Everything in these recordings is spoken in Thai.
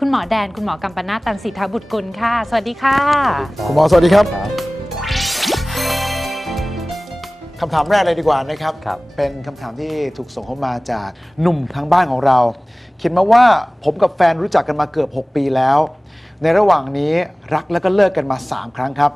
คุณหมอแดน คุณหมอกัมปนาตตันสิทธาบุตรกุลค่ะ สวัสดีค่ะ คุณหมอสวัสดีครับคำถามแรกเลยดีกว่านะครับ ครับเป็นคำถามที่ถูกส่งเข้ามาจากหนุ่มทางบ้านของเรา เขียนมาว่าผมกับแฟนรู้จักกันมาเกือบ 6 ปีแล้ว ในระหว่างนี้รักแล้วก็เลิกกันมา 3 ครั้งครับ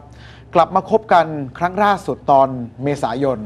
กลับมาคบกันครั้งล่าสุดตอนเมษายน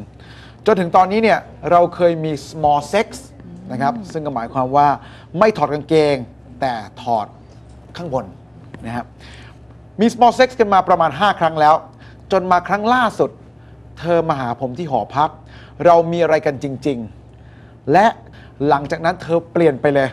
จนถึงตอนนี้เนี่ยเราเคยมี small sex นะครับ ซึ่งก็หมายความว่าไม่ถอดกางเกง แต่ถอดข้างบนนะครับมี small sex กันมาประมาณ 5 ครั้งแล้ว จนมาครั้งล่าสุด เธอมาหาผมที่หอพัก เรามีอะไรกันจริง ๆ และหลังจากนั้นเธอเปลี่ยนไปเลย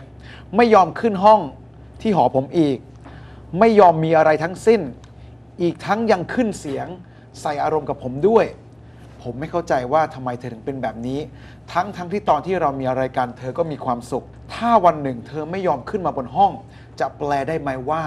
ไม่ยอมขึ้นห้องที่หอผมอีก ไม่ยอมมีอะไรทั้งสิ้น อีกทั้งยังขึ้นเสียงใส่อารมณ์กับผมด้วย ผมไม่เข้าใจว่าทำไมเธอถึงเป็นแบบนี้ ทั้งทั้งที่ตอนที่เรามีอะไรกันเธอก็มีความสุข ถ้าวันหนึ่งเธอไม่ยอมขึ้นมาบนห้อง จะแปลได้ไหมว่า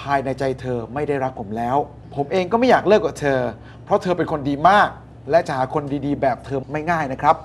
ภายในใจเธอไม่ได้รักผมแล้ว ผมเองก็ไม่อยากเลิกกับเธอ เพราะเธอเป็นคนดีมาก และจะหาคนดีๆ แบบเธอไม่ง่ายนะครับ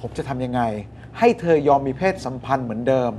ผมจะทำยังไง ให้เธอยอมมีเพศสัมพันธ์เหมือนเดิม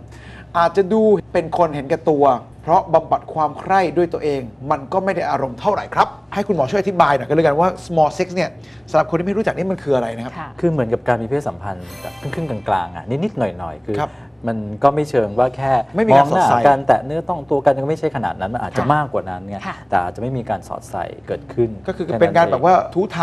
อาจจะดูเป็นคนเห็นแก่ตัว เพราะบำบัดความใคร่ด้วยตัวเอง มันก็ไม่ได้อารมณ์เท่าไหร่ครับ ให้คุณหมอช่วยอธิบายหน่อยก็แล้วกันว่า small sex เนี่ยสำหรับคนที่ไม่รู้จักนี่มันคืออะไรนะครับ ค่ะ คือเหมือนกับการมีเพศสัมพันธ์แบบครึ่งๆกลางๆอะนิดๆหน่อยๆคือ ครับมันก็ไม่เชิงว่าแค่ไม่มีมกาอรงหน้าสอดใส่กันแต่เนื้อต้องตัวกันก็ไม่ใช่ขนาดนั้นมันอาจจะค่ะมากกว่านั้นไงค่ะ แต่อาจจะไม่มีการสอดใส่เกิดขึ้นก็คือแเป็นการแบบว่าถูไถ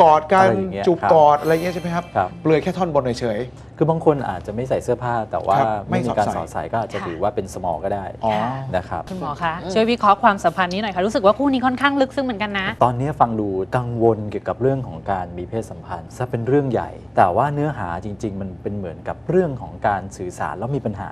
กอดกันอะไรอย่างเงี้ยจูบครับกอดอะไรเงี้ยใช่ไหมครับ ครับ เปลือยแค่ท่อนบนเฉย คือบางคนอาจจะไม่ใส่เสื้อผ้า แต่ว่าครับไม่ไม่มีการสสออดดใส่ ใส่ก็อาจจะค่ะถือว่าเป็น small ก็ได้ๆอ๋อ นะครับ คุณหมอคะช่วยวิเคราะห์ความสัมพันธ์นี้หน่อยค่ะรู้สึกว่าคู่นี้ค่อนข้างลึกซึ้งเหมือนกันนะ ตอนนี้ฟังดูกังวลเกี่ยวกับเรื่องของการมีเพศสัมพันธ์ซะเป็นเรื่องใหญ่ แต่ว่าเนื้อหาจริง ๆ มันเป็นเหมือนกับเรื่องของการสื่อสารแล้วมีปัญหา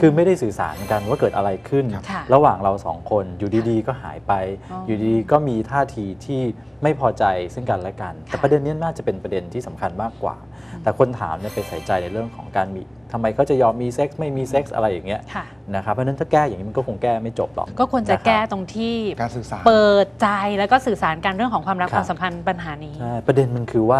คือไม่ได้สื่อสารกันว่าเกิดอะไรขึ้น ค่ะระหว่างเราสองคนอยู่ดีๆ ก็หายไป อ๋ออยู่ดีๆก็มีท่าทีที่ไม่พอใจซึ่งกันและกัน แต่ค่ะ ประเด็นนี้น่าจะเป็นประเด็นที่สำคัญมากกว่า แต่คนถามเนี่ยไปใส่ใจในเรื่องของการมีทำไมเขาจะยอมมีเซ็กซ์ไม่มีเซ็กซ์อะไรอย่างเงี้ยค่ะ นะครับเพราะฉะนั้นถ้าแก้อย่างนี้มันก็คงแก้ไม่จบหรอก ก็ควรจะนบแก้ตรงที่การสื่อสาร เปิดใจแล้วก็สื่อสารกันเรื่องของความรักครับความสัมพันธ์ปัญหานี้ ใช่ประเด็นมันคือว่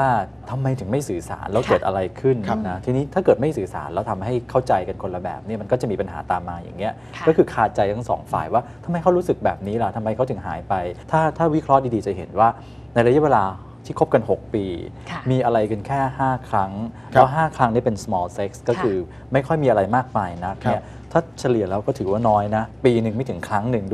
าทำไมถึงไม่สื่อสารแล้วค่ะ เกิดอะไรขึ้นครับ นะทีนี้ถ้าเกิดไม่สื่อสารแล้วทำให้เข้าใจกันคนละแบบเนี่ยมันก็จะมีปัญหาตามมาอย่างเงี้ย ค่ะ ก็คือคาใจทั้งสองฝ่ายว่าทำไมเขารู้สึกแบบนี้ล่ะทำไมเขาถึงหายไป ถ้าถ้าวิเคราะห์ดีๆจะเห็นว่าในระยะเวลา ที่คบกัน 6 ปี ค่ะมีอะไรกันแค่ 5 ครั้ง ครับแล้ว 5 ครั้งนี้เป็น small sex ก็คือไม่ค่อยมีอะไรมากมายนักครับ เนี่ยถ้าเฉลี่ยแล้วก็ถือว่าน้อยนะ ปีหนึ่งไม่ถึงครั้งหนึ่ง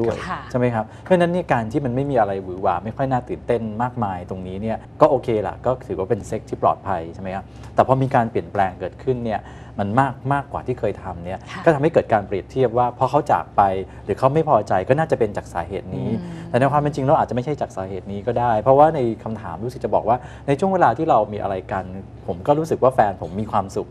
ด้วย ค่ะ ใช่ไหมครับ เพราะฉะนั้นเนี่ยการที่มันไม่มีอะไรหวือหวาไม่ค่อยน่าตื่นเต้นมากมายตรงนี้เนี่ยก็โอเคละก็ถือว่าเป็นเซ็กที่ปลอดภัยใช่ไหมครับแต่พอมีการเปลี่ยนแปลงเกิดขึ้นเนี่ย มันมากมากกว่าที่เคยทำเนี่ยค่ะก็ทำให้เกิดการเปรียบเทียบว่าพอเขาจากไปหรือเขาไม่พอใจก็น่าจะเป็นจากสาเหตุนี้อืมแต่ในความเป็นจริงแล้วอาจจะไม่ใช่จากสาเหตุนี้ก็ได้ เพราะว่าในคำถามรู้สึกจะบอกว่าในช่วงเวลาที่เรามีอะไรกัน ผมก็รู้สึกว่าแฟนผมมีความสุข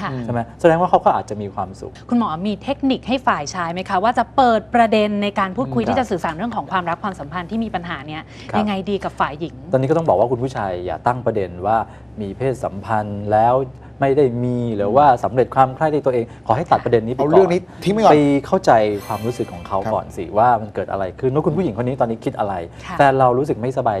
ค่ะอืมใช่ไหมแสดงว่าเขาก็อาจจะมีความสุข คุณหมอมีเทคนิคให้ฝ่ายชายไหมคะ ว่าจะเปิดประเด็นในการพูดคุยอืมที่จะสื่อสารเรื่องของความรักความสัมพันธ์ที่มีปัญหาเนี้ยครับยังไงดีกับฝ่ายหญิง ตอนนี้ก็ต้องบอกว่าคุณผู้ชายอย่าตั้งประเด็นว่ามีเพศสัมพันธ์แล้วไม่ได้มีหรือว่าสำเร็จความใคร่ในตัวเอง ขอให้ตัดประเด็นนี้ไปเอาก่อนเรื่องนี้ทิ้งไว้ก่อนไปเข้าใจความรู้สึกของเขาครับก่อนสิว่ามันเกิดอะไรขึ้นว่าคุณผู้หญิงคนนี้ตอนนี้คิดอะไร ค่ะแต่เรารู้สึกไม่สบาย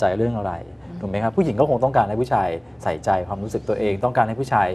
ใจเรื่องอะไรถูกไหมครับผู้หญิงก็คงต้องการให้ผู้ชายใส่ใจความรู้สึกตัวเอง ต้องการให้ผู้ชาย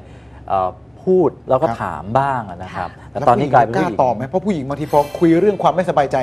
เอ่อพูดแล้วก็ครับ ถามบ้างอะนะครับค่ะแต่ตอนนี้กลายเป็นแวผู้ผู้หหญิญิงกล้าตอบไหมเพราะผู้หญิงบางทีพอคุยเรื่องความไม่สบายใจ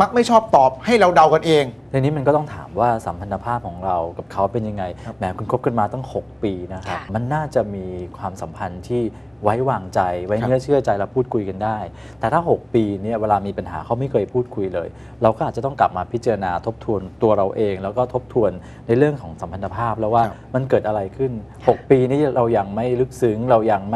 มักไม่ชอบตอบให้เราเดากันเอง ทีนี้มันก็ต้องถามว่าสัมพันธภาพของเรากับเขาเป็นยังไงครับแหมคุณคบกันมาตั้ง 6 ปีนะครับ ค่ะ มันน่าจะมีความสัมพันธ์ที่ ไว้วางใจไว้ครับเนื้อเชื่อใจและพูดคุยกันได้ แต่ถ้า 6 ปีเนี่ยเวลามีปัญหาเขาไม่เคยพูดคุยเลย เราก็อาจจะต้องกลับมาพิจารณาทบทวนตัวเราเอง แล้วก็ทบทวนในเรื่องของสัมพันธภาพแล้วว่าครับมันเกิดอะไรขึ้น 6 ปีนี้เรายังไม่ลึกซึ้งเรายังไ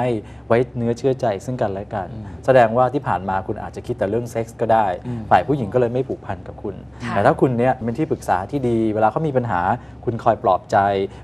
ม่ไว้เนื้อเชื่อใจซึ่งกันและกัน แสดงว่าที่ผ่านมาคุณอาจจะคิดแต่เรื่องเซ็กส์ก็ได้อืมฝ่ายผู้หญิงก็เลยไม่ผูกพันกับคุณค่ะแต่ถ้าคุณเนี่ยเป็นที่ปรึกษาที่ดี เวลาเขามีปัญหาคุณคอยปลอบใจ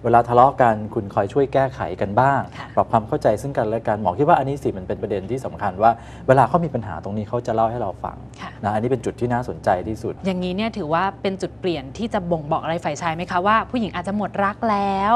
เวลาทะเลาะกันคุณคอยช่วยแก้ไขกันบ้างค่ะปรับความเข้าใจซึ่งกันและกันหมอคิดว่าอันนี้สิมันเป็นประเด็นที่สำคัญว่า เวลาเขามีปัญหาตรงนี้เขาจะเล่าให้เราฟังค่ะนะอันนี้เป็นจุดที่น่าสนใจที่สุด อย่างนี้เนี่ยถือว่าเป็นจุดเปลี่ยนที่จะบ่งบอกอะไรฝ่ายชายไหมคะว่าผู้หญิงอาจจะหมดรักแล้ว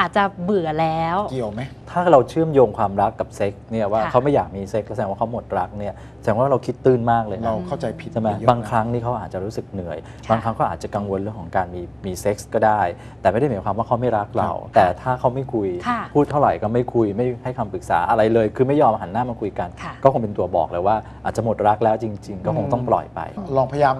อาจจะเบื่อแล้วเกี่ยวไหมถ้าเราเชื่อมโยงความรักกับเซ็กส์เนี่ยว่าค่ะเขาไม่อยากมีเซ็กส์ก็แสดงว่าเขาหมดรักเนี่ย แสดงว่าเราคิดตื้นมากเลยนะเราเข้าใจผิดใช่ไหมปเยอะบางนะครั้งนี่เขาอาจจะรู้สึกเหนื่อยค่ะบางครั้งก็อาจจะกังวลเรื่องของการมีมีเซ็กส์ก็ได้ แต่ไม่ได้หมายความว่าเขาไม่รักเราครับแต่ถ้าเขาไม่คุย ค่ะ พูดเท่าไหร่ก็ไม่คุยไม่ให้คำปรึกษาอะไรเลย คือไม่ยอมหันหน้ามาคุยกัน ค่ะ ก็คงเป็นตัวบอกเลยว่าอาจจะหมดรักแล้วจริง ๆ ก็คงต้องปล่อยไป ลองพยายาม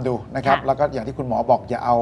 ดูนะครับ ค่ะแล้วก็อย่างที่คุณหมอบอกอย่าเอา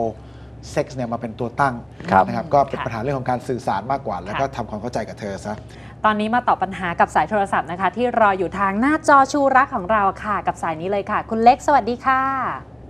เซ็กส์เนี่ยมาเป็นตัวตั้งครับ นะครับ ก็เป็นค่ะปัญหาเรื่องของการสื่อสารมากกว่า แล้วก็ค่ะทำความเข้าใจกับเธอซะ ตอนนี้มาตอบปัญหากับสายโทรศัพท์นะคะ ที่รออยู่ทางหน้าจอชูรักของเราค่ะ กับสายนี้เลยค่ะ คุณเล็กสวัสดีค่ะ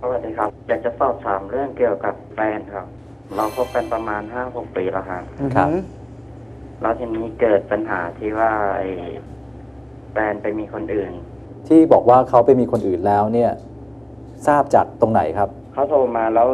สวัสดีครับ อยากจะสอบถามเรื่องเกี่ยวกับแฟนครับ เราคบกันประมาณห้าหกปีแล้วครับครับ แล้วทีนี้เกิดปัญหาที่ว่าไอ้แฟนไปมีคนอื่น ที่บอกว่าเขาไปมีคนอื่นแล้วเนี่ย ทราบจากตรงไหนครับ เขาโทรมาแล้ว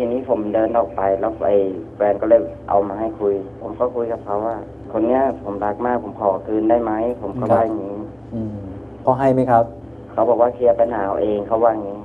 ทีนี้ผมเดินออกไปแล้วไอ้แฟนก็เลยเอามาให้คุย ผมก็คุยกับเขาว่า คนเนี้ยผมรักมากผมขอคืนได้ไหมผมก็ว่าอย่างนี้อืมเขาให้ไหมครับเขาบอกว่าเคลียร์ปัญหาเอาเองเขาว่าอย่างนี้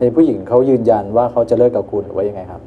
ในผู้หญิงเขายืนยันว่าเขาจะเลิกกับคุณหรือว่ายังไงครับ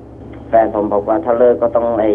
แฟนผมบอกว่าถ้าเลิกก็ต้องไอ้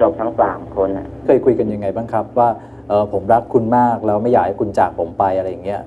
จบทั้งสามคนน่ะ เคยคุยกันยังไงบ้างครับ ว่าเออผมรักคุณมากแล้วไม่อยากให้คุณจากผมไปอะไรอย่างเงี้ย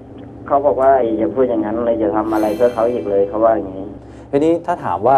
เขาบอกว่าอย่าพูดอย่างนั้นเลยอย่าทำอะไรเพื่อเขาอีกเลยเขาว่าอย่างนี้ทีนี้ถ้าถามว่า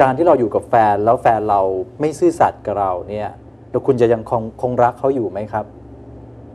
การที่เราอยู่กับแฟนแล้วแฟนเราไม่ซื่อสัตย์กับเราเนี่ยแล้วคุณจะยังคงคงรักเขาอยู่ไหมครับ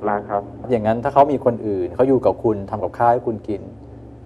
รักครับ อย่างนั้นถ้าเขามีคนอื่นเขาอยู่กับคุณทำกับข้าวให้คุณกิน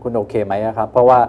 คุณโอเคไหมอะครับ เพราะว่า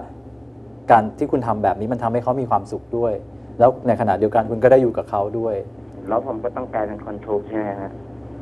การที่คุณทำแบบนี้มันทำให้เขามีความสุขด้วย แล้วในขณะเดียวกันคุณก็ได้อยู่กับเขาด้วย แล้วผมก็ต้องกลายเป็นคนทุกข์ใช่ไหมฮะ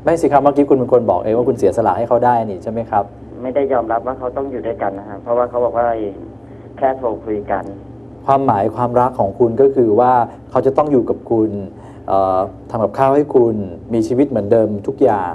ไม่สิครับเมื่อกี้คุณเป็นคนบอกเองว่าคุณเสียสละให้เขาได้นี่ใช่ไหมครับ ไม่ได้ยอมรับว่าเขาต้องอยู่ด้วยกันนะฮะเพราะว่าเขาบอกว่าแค่โทรคุยกัน ความหมายความรักของคุณก็คือว่าเขาจะต้องอยู่กับคุณเอ่อทำกับข้าวให้คุณมีชีวิตเหมือนเดิมทุกอย่าง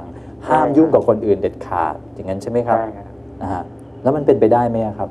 ห้ามใช่ครับยุ่งกับคนอื่นเด็ดขาดอย่างนั้นใช่ไหมครับใช่ครับนะฮะแล้วมันเป็นไปได้ไหมอะครับ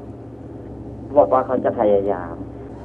เขาบอกว่าเขาจะพยายาม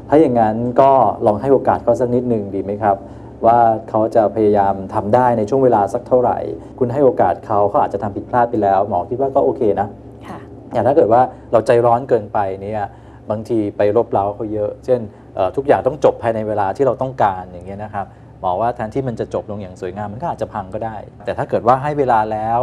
ถ้าอย่างนั้นก็ลองให้โอกาสเขาสักนิดหนึ่งดีไหมครับ ว่าเขาจะพยายามทำได้ในช่วงเวลาสักเท่าไหร่ คุณให้โอกาสเขาเขาอาจจะทำผิดพลาดไปแล้ว หมอคิดว่าก็โอเคนะ ค่ะ อย่างถ้าเกิดว่าเราใจร้อนเกินไปเนี่ย บางทีไปรบเร้าเขาเยอะ เช่นเอ่อทุกอย่างต้องจบภายในเวลาที่เราต้องการอย่างเงี้ยนะครับหมอว่าแทนที่มันจะจบลงอย่างสวยงามมันก็อาจจะพังก็ได้ แต่ถ้าเกิดว่าให้เวลาแล้ว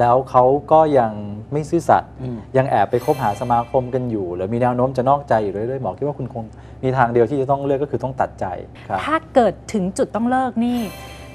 แล้วเขาก็ยังไม่ซื่อสัตย์อืมยังแอบไปคบหาสมาคมกันอยู่ หรือมีแนวโน้มจะนอกใจอยู่เรื่อยๆหมอคิดว่าคุณคงมีทางเดียวที่จะต้องเลือกก็คือต้องตัดใจครับถ้าเกิดถึงจุดต้องเลิกนี่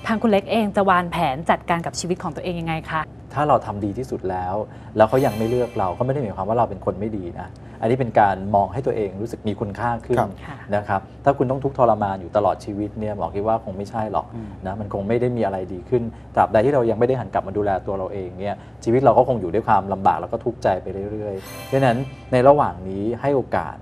ทางคุณเล็กเองจะวางแผนจัดการกับชีวิตของตัวเองยังไงคะ ถ้าเราทำดีที่สุดแล้ว แล้วเขายังไม่เลือกเราก็ไม่ได้หมายความว่าเราเป็นคนไม่ดีนะอันนี้เป็นการมองให้ตัวเองรู้สึกมีคุณค่าขึ้นครับค่ะนะครับถ้าคุณต้องทุกข์ทรมานอยู่ตลอดชีวิตเนี่ยหมอคิดว่าคงไม่ใช่หรอกอืมนะมันคงไม่ได้มีอะไรดีขึ้นตราบใดที่เรายังไม่ได้หันกลับมาดูแลตัวเราเองเนี่ยชีวิตเราก็คงอยู่ด้วยความลำบากแล้วก็ทุกข์ใจไปเรื่อยๆเพราะฉะนั้นในระหว่างนี้ให้โอกาส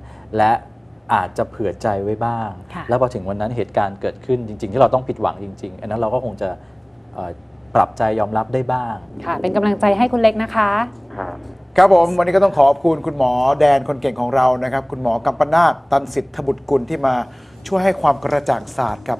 และอาจจะเผื่อใจไว้บ้างค่ะแล้วพอถึงวันนั้นเหตุการณ์เกิดขึ้นจริง ๆ ที่เราต้องผิดหวังจริง ๆ อันนั้นเราก็คงจะเอ่อ ปรับใจยอมรับได้บ้าง ค่ะ เป็นกำลังใจให้คุณเล็กนะคะ ครับ ครับผม วันนี้ก็ต้องขอบคุณคุณหมอแดนคนเก่งของเรานะครับ คุณหมอกัมปนาตตันสิทธบุตรกุลที่มาช่วยให้ความกระจ่างศาสตร์กับ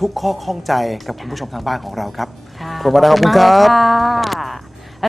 ทุกข้อข้องใจกับคุณผู้ชมทางบ้านของเราครับค่ะขอบคุณมากครับขอบณมากเลยค่ะ